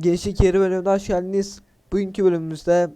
Gençlik yeri bölümüne hoş geldiniz. Bugünkü bölümümüzde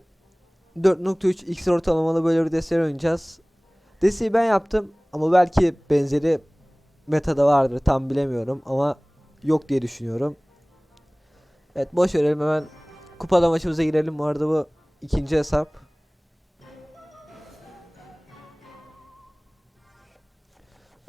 4.3 x ortalamalı böyle bir desteği oynayacağız. Desteği ben yaptım ama belki benzeri metada vardır tam bilemiyorum ama yok diye düşünüyorum. Evet boş verelim hemen kupada maçımıza girelim. Bu arada bu ikinci hesap.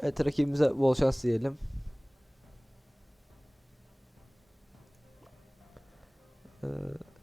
Evet rakibimize bol şans diyelim.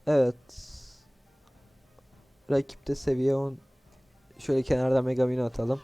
Evet. Rakipte seviye 10. Şöyle kenardan Mega Mini atalım.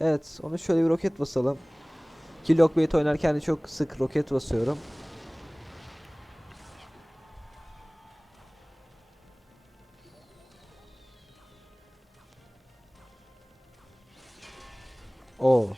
Evet, onu şöyle bir roket basalım. Ki Lockbait oynarken de çok sık roket basıyorum. Oo.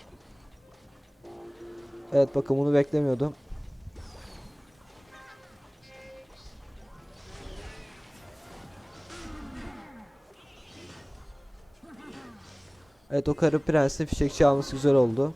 Evet bakın bunu beklemiyordum. Evet o karı prensi fişekçi alması güzel oldu.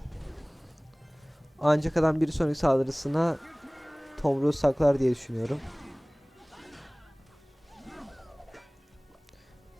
Ancak adam bir sonraki saldırısına tomruğu saklar diye düşünüyorum.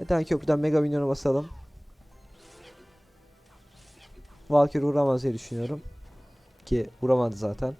Neden köprüden mega minyonu basalım. Valkyrie vuramaz diye düşünüyorum. Ki vuramadı zaten.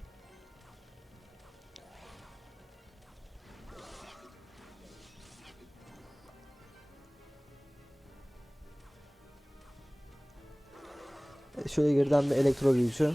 Şöyle geriden bir elektro büyücü.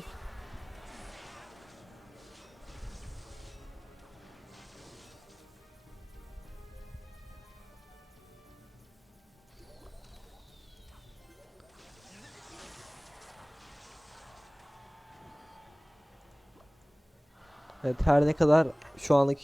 Evet her ne kadar şu anlık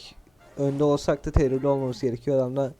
önde olsak da terörlü olmamız gerekiyor. Adamda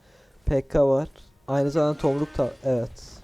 PK var. Aynı zamanda tomruk da evet.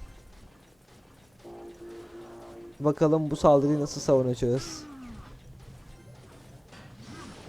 Bakalım bu saldırıyı nasıl savunacağız.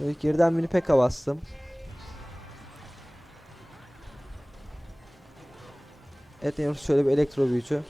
Evet, geriden mini PK bastım. Evet Nevruz şöyle bir elektro büyücü.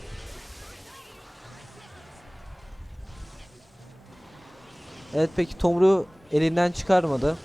Evet peki Tomru elinden çıkarmadı.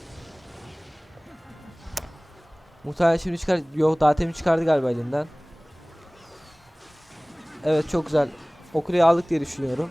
Muhtemelen şimdi çıkar. Yok daha temin çıkardı galiba elinden. Evet çok güzel. Okulayı aldık diye düşünüyorum.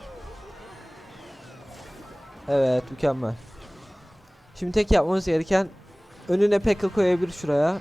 Evet mükemmel. Şimdi tek yapmamız gereken önüne Pekka koyabilir şuraya.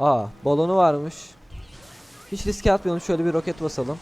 Aa balonu varmış. Hiç riske atmayalım şöyle bir roket basalım.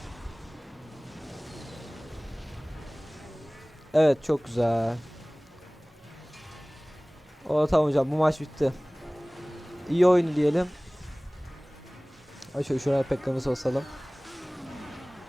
Evet çok güzel. O tamam hocam bu maç bitti. İyi oyunu diyelim. Şöyle şuraya Pekka'mızı basalım.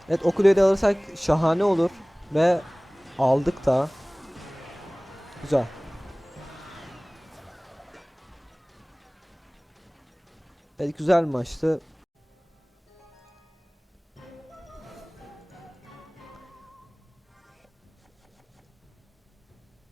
Evet Okule'yi de alırsak şahane olur. Ve aldık da. Güzel. Evet güzel bir maçtı.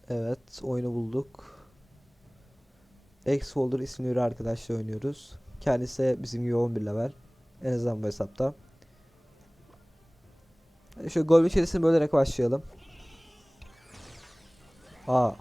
Evet oyunu bulduk. X-Folder isimli bir arkadaşla oynuyoruz. Kendisi bizim gibi 11 level. En azından bu hesapta. Şöyle gol içerisine bölerek başlayalım. Aa.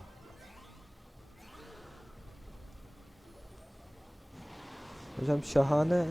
Hocam şahane.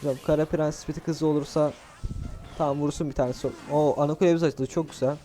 Hocam kara prens bir tık hızlı olursa tamam vursun bir tanesi. O ana kulemiz açıldı çok güzel.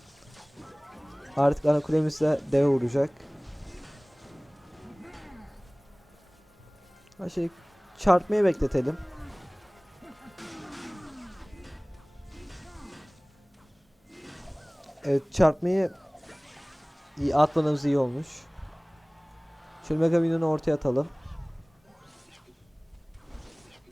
Artık ana kulemizde deve vuracak. Şey çarpmayı bekletelim. Evet çarpmayı iyi atmanımız iyi olmuş. Şöyle Mega Minion'u ortaya atalım.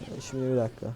Ee, Şimdi bir dakika.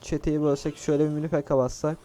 Çeteyi bölsek şöyle bir mini pekka bassak.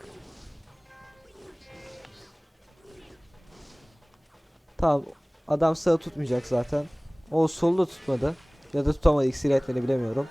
Tamam. Adam sağı tutmayacak zaten. O solu da tutmadı. Ya da tutamadı. İksir etmedi bilemiyorum.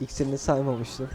İksirini saymamıştım.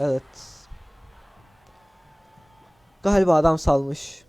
Evet. Galiba adam salmış.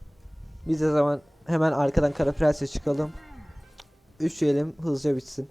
Biz de zaman hemen arkadan kara prense çıkalım. Üç diyelim hızlıca bitsin.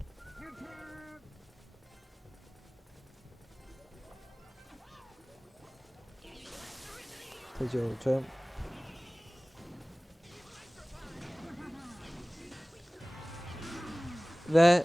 Tacı olacağım. Ve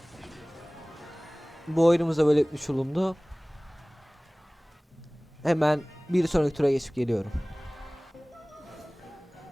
bu oyunumuza böyle etmiş olundu. Hemen bir sonraki tura geçip geliyorum.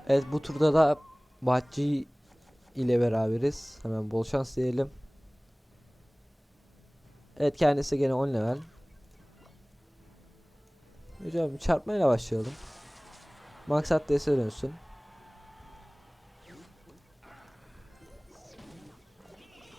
Evet bu turda da Bahçı ile beraberiz. Hemen bol şans diyelim. Evet kendisi gene 10 level. Hocam çarpmayla başlayalım. Maksat DS dönsün.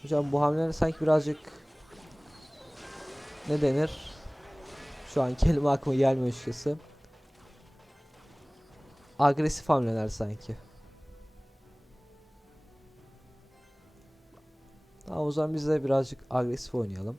Hocam bu hamleler sanki birazcık ne denir? Şu an kelime aklıma gelmiyor açıkçası. Agresif hamleler sanki. Tamam o zaman biz de birazcık agresif oynayalım.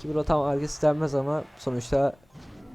Ki burada tam agresif denmez ama sonuçta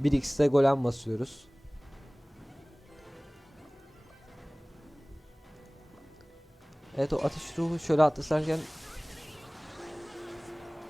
1x'te golem basıyoruz. Evet o ateş ruhu şöyle atlasarken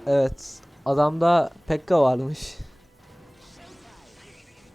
Evet adamda Pekka varmış.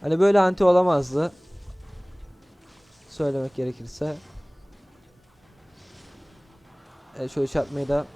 Hani böyle anti olamazdı. Söylemek gerekirse. Evet şöyle çarpmayı da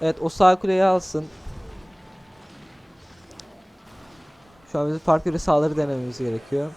Evet o sağ kuleyi alsın. Şu an bizim farklı bir sağları denememiz gerekiyor.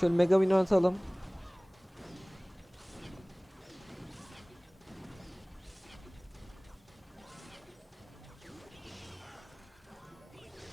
Şöyle mega minyon atalım.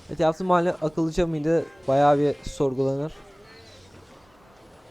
Evet yaptığım mahalle akıllıca mıydı? Bayağı bir sorgulanır.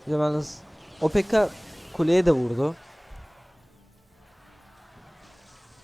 Yalnız o PK kuleye de vurdu.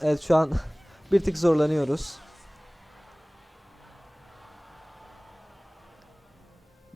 Evet şu an bir tık zorlanıyoruz.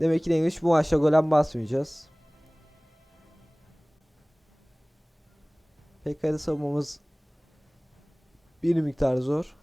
Demek ki neymiş bu maçta golem basmayacağız. PK'da savunmamız bir miktar zor.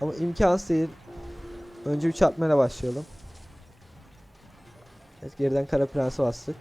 Ama imkansız değil. Önce bir çarpmayla başlayalım. Evet geriden kara prensi bastık.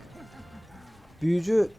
Büyücü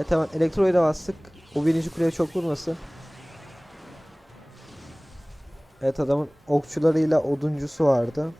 Evet tamam elektroyu da bastık. O birinci kuleye çok vurmasın. Evet adamın okçularıyla oduncusu vardı.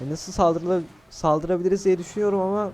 E nasıl saldırıla saldırabiliriz diye düşünüyorum ama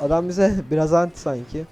adam bize biraz anti sanki.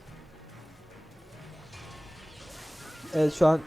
Evet şu an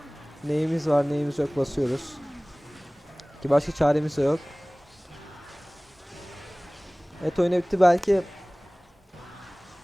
neyimiz var neyimiz yok basıyoruz. Ki başka çaremiz de yok. Evet oyun bitti belki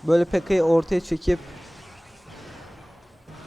böyle PK'yı ortaya çekip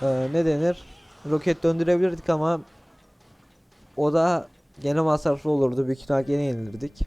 eee, ne denir roket döndürebilirdik ama o da gene masraflı olurdu büyük ihtimal gene yenilirdik.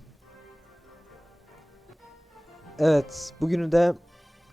Evet bugünü de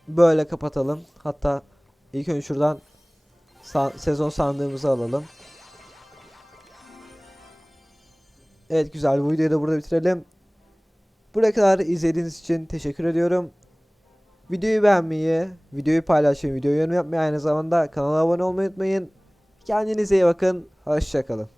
böyle kapatalım hatta ilk önce şuradan sa- sezon sandığımızı alalım. Evet güzel bu videoyu da burada bitirelim. Buraya kadar izlediğiniz için teşekkür ediyorum. Videoyu beğenmeyi, videoyu paylaşmayı, videoyu yorum yapmayı aynı zamanda kanala abone olmayı unutmayın. Kendinize iyi bakın. Hoşçakalın.